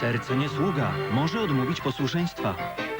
Serce nie sługa, może odmówić posłuszeństwa.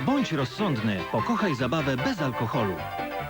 Bądź rozsądny, pokochaj zabawę bez alkoholu.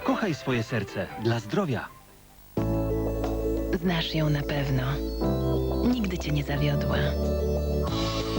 Kochaj swoje serce dla zdrowia. Znasz ją na pewno. Nigdy cię nie zawiodła.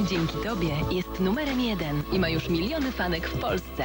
Dzięki tobie jest numerem jeden i ma już miliony fanek w Polsce.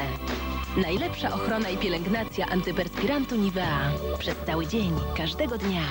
Najlepsza ochrona i pielęgnacja antyperspirantu Nivea. Przez cały dzień, każdego dnia.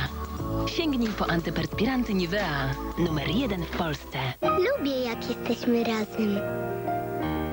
Sięgnij po antyperspiranty Nivea. Numer jeden w Polsce. Lubię, jak jesteśmy razem.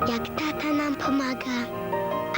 Jak tata nam pomaga,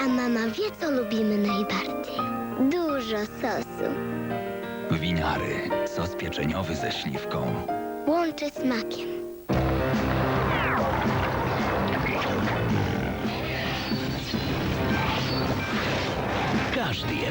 a mama wie, co lubimy najbardziej. Dużo sosu. Winary. Sos pieczeniowy ze śliwką. Łączy smakiem.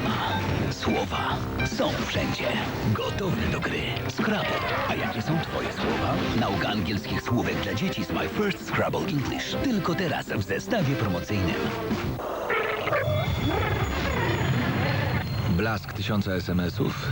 Ma. Słowa są wszędzie. Gotowy do gry. Scrabble. A jakie są twoje słowa? Nauka angielskich słówek dla dzieci z My First Scrabble English. Tylko teraz w zestawie promocyjnym. Blask tysiąca SMS-ów?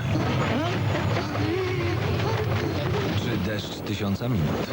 Czy deszcz tysiąca minut?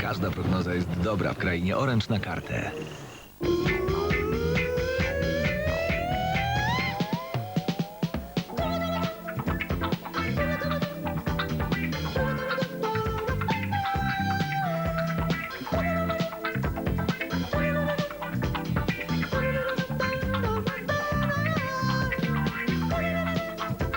Każda prognoza jest dobra w krainie Orange na kartę.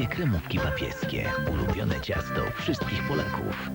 Wadowickie kremówki papieskie. Ulubione ciasto wszystkich Polaków.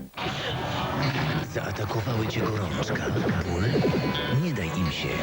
Zaatakowały cię gorączka. Ból? Nie daj im się.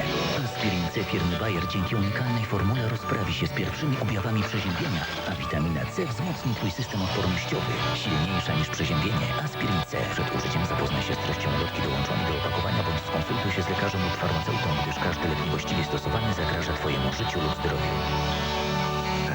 Aspirin C firmy Bayer dzięki unikalnej formule rozprawi się z pierwszymi objawami przeziębienia, a witamina C wzmocni twój system odpornościowy. Silniejsza niż przeziębienie. Aspirin C. Przed użyciem zapoznaj się z treścią ulotki dołączonej do opakowania bądź skonsultuj się z lekarzem lub farmaceutą, gdyż każdy lek niewłaściwie stosowany zagraża twojemu życiu lub zdrowiu.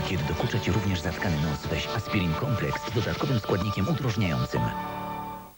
Kiedy dokucza ci również zatkany nos, weź aspirin kompleks z dodatkowym składnikiem udrożniającym.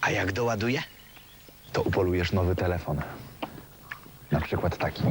A jak doładuje? To upolujesz nowy telefon. Na przykład taki.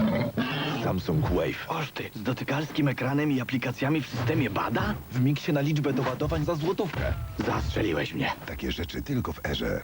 Samsung Wave. Oż ty, z dotykalskim ekranem i aplikacjami w systemie BADA? W miksie na liczbę doładowań za złotówkę. Zastrzeliłeś mnie. Takie rzeczy tylko w erze.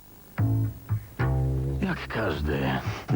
Jak każdy,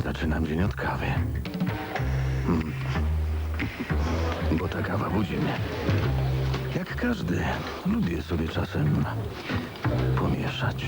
zaczynam dzień od kawy. Mm. Bo ta kawa budzi mnie. Jak każdy, lubię sobie czasem pomieszać.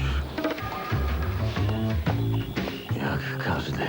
Jak każdy.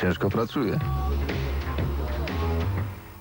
Ciężko pracuję.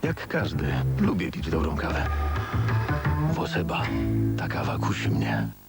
Jak każdy, lubię pić dobrą kawę. Woseba, ta kawa kusi mnie.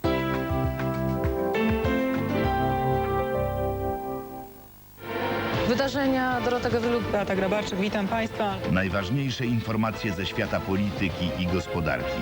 Wydarzenia Dorota Gawryluk, Beata Grabarczyk, witam Państwa. Najważniejsze informacje ze świata polityki i gospodarki.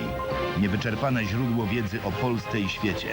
Niewyczerpane źródło wiedzy o Polsce i świecie.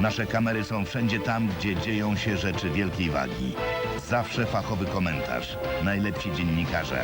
Nasze kamery są wszędzie tam, gdzie dzieją się rzeczy wielkiej wagi. Zawsze fachowy komentarz. Najlepsi dziennikarze.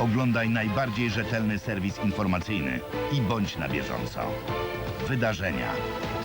Oglądaj najbardziej rzetelny serwis informacyjny i bądź na bieżąco. Wydarzenia.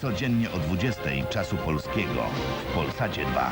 Codziennie o 20 czasu polskiego w Polsacie 2.